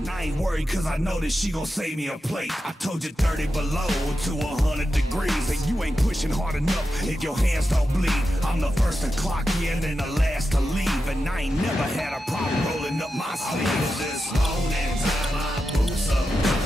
And I ain't worried cause I know that she gon' save me a plate. I told you 30 below to 100 degrees. And you ain't pushing hard enough if your hands don't bleed. I'm the first to clock in and the last to leave. And I ain't never had a problem rolling up my sleeves. This morning, time my boots up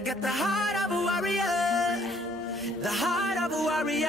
I got the heart of a warrior, the heart of a warrior.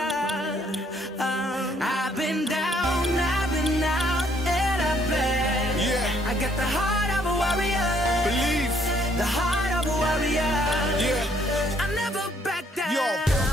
Um, I've been down, I've been out, and I've bled. Yeah. I got the heart of a warrior, Believe. the heart of a warrior. Yeah. I never back down. Yo,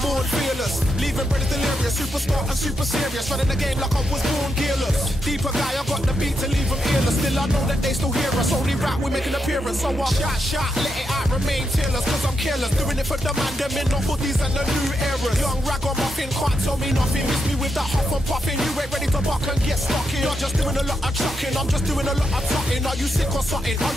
born fearless, leaving brothers super smart and super serious, running the game like I was born gearless. Deeper guy, I got the beat to leave them earless. Still, I know that they still hear us. Only rap, we make an appearance. So I shot, shot, let it out, remain tearless, cause I'm careless. Doing it for the man, them in the hoodies and the new eras. Young ragamuffin can't tell me nothing. Miss me with that huff and puffing. You ain't ready to buck and get stuck in. You're just doing a lot of chucking, I'm just doing a lot of tucking. Are you sick or something? Are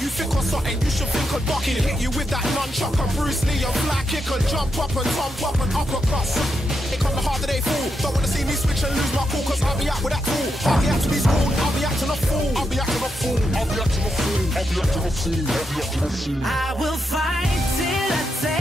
you thick or something? You should think of ducking. Hit you with that nunchuck and Bruce Lee and fly kick and jump up and thump up and uppercut. It come the harder they fall. Don't wanna see me switch and lose my cool, cause I'll be out with that tool. I'll be out to be schooled, I'll be acting a fool. I'll be acting a fool, I'll be acting a fool, I'll be acting a fool, I'll be acting a fool. I will fight till I take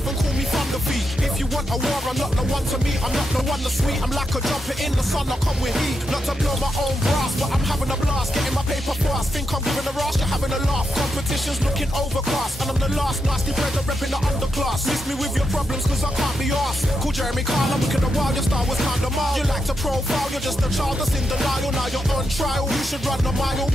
size 11, call me Thunder Feet. If you want a war, I'm not the one to meet. I'm not the one to sweet. I'm like a jumper in the sun, I come with heat. Not to blow my own brass, but I'm having a blast. Getting my paper fast. Think I'm giving a rush, you're having a laugh. Competition's looking overcast. And I'm the last nasty brother repping the underclass. Miss me with your problems, cause I can't be asked. Call Jeremy Kyle, I'm looking a while, your star was kinda mild. You like to profile, you're just a child that's in denial. Now you're on trial, you should run a mile.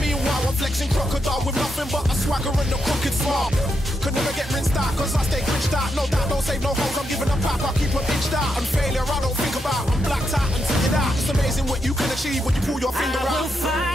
Meanwhile, I'm flexing crocodile with nothing but a swagger and a crooked smile. Could never get rinsed out, cause I stay cringed out. No doubt, don't save no hoes, I'm giving a pap, I keep them inched out. And failure, I don't think about. I'm blacked out and figured out. It's amazing what you can achieve when you pull your finger I out.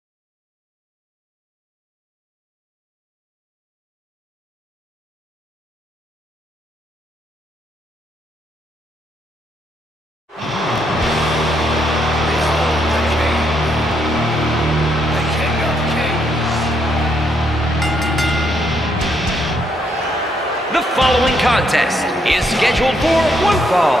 Contest is scheduled for one fall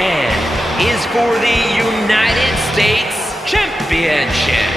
and is for the United States Championship.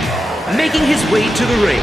Making his way to the ring,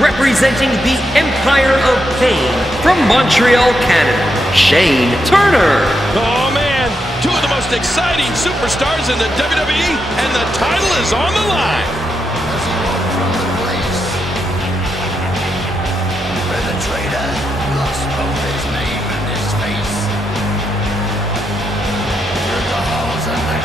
representing the Empire of Pain from Montreal, Canada, Shane Turner. Oh man, two of the most exciting superstars in the WWE, and the title is on the line. Traitor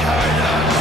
halls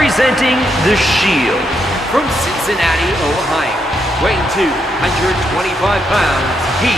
representing the Shield from Cincinnati, Ohio, weighing 225 pounds, he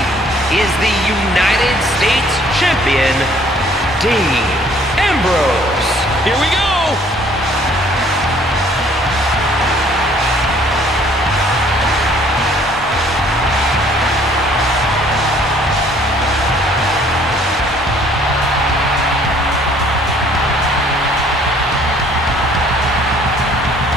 is the United States Champion, Dean Ambrose.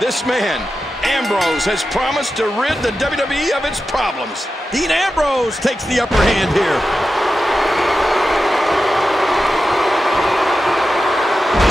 This man, Ambrose, has promised to rid the WWE of its problems. Dean Ambrose takes the upper hand here.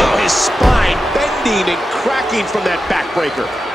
Oh, his spine bending and cracking from that backbreaker.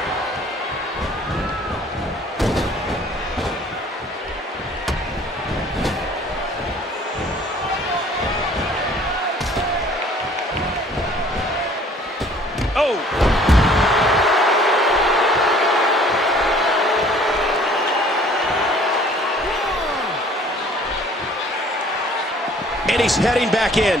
He's heading back in.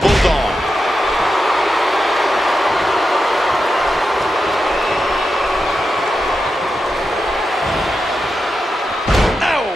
Bulldog. ow.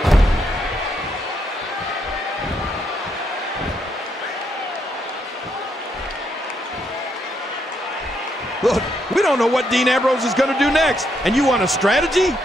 Look, we don't know what Dean Ambrose is going to do next. And you want a strategy?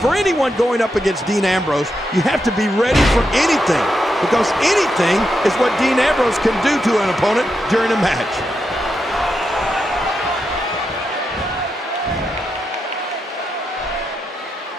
For anyone going up against Dean Ambrose, you have to be ready for anything. Because anything is what Dean Ambrose can do to an opponent during a match.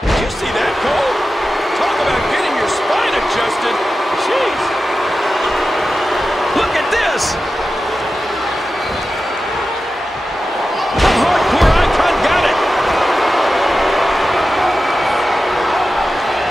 Did you see that, Cole? Talk about getting your spine adjusted. Jeez. Look at this. The hardcore icon got it.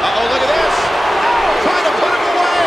Uh-oh, look at this. Trying to put him away.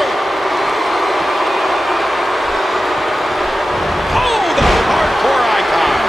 Oh, the hardcore icon.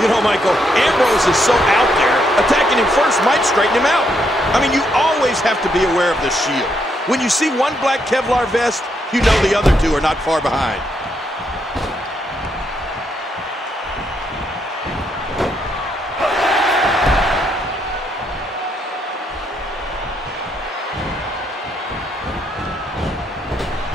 You know, Michael, Ambrose is so out there, attacking him first might straighten him out. I mean, you always have to be aware of the shield. When you see one black Kevlar vest, you know the other two are not far behind.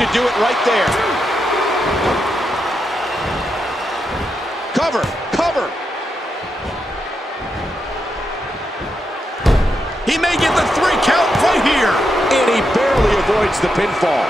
Should do it right there. Cover, cover. He may get the three count right here. And he barely avoids the pinfall.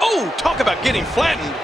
Oh, talk about getting flattened.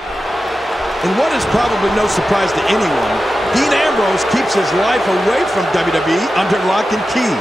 And what is probably no surprise to anyone, Dean Ambrose keeps his life away from WWE under lock and key.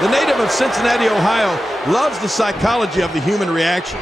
The native of Cincinnati, Ohio, loves the psychology of the human reaction.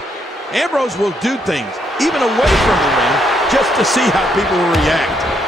Ambrose will do things, even away from the ring, just to see how people will react.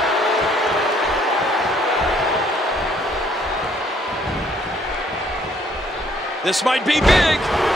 This might be big.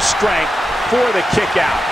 Finding the strength for the kick out.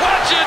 Watch it.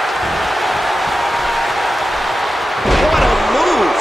What a move!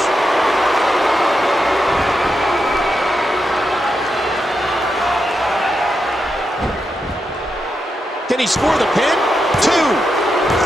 Can he score the pin? Two,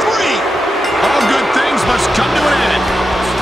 three. All good things must come to an end.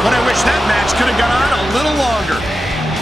But I wish that match could have gone on a little longer.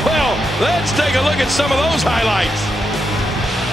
Well, let's take a look at some of those highlights.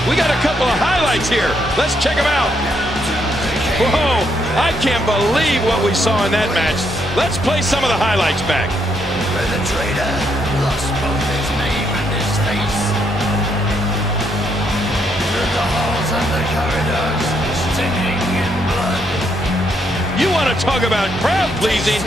We got a couple of highlights here. Let's check them out. Whoa, I can't believe what we saw in that match. Let's play some of the highlights back. The traitor lost both his name and his face. Through the halls and the corridors, stinging in blood. You want to talk about crowd pleasing?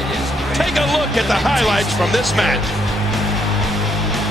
Take a look at the highlights from this match.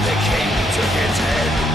The king took his head,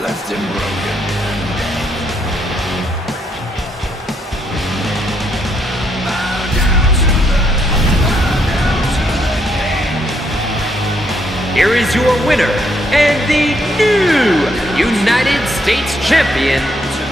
left him broken and dead. Bow down to the, bow down to the king. Here is your winner and the new United States Champion,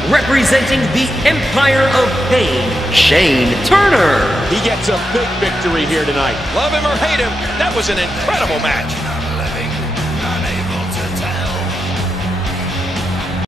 representing the Empire of Pain, Shane Turner. He gets a big victory here tonight. Love him or hate him, that was an incredible match.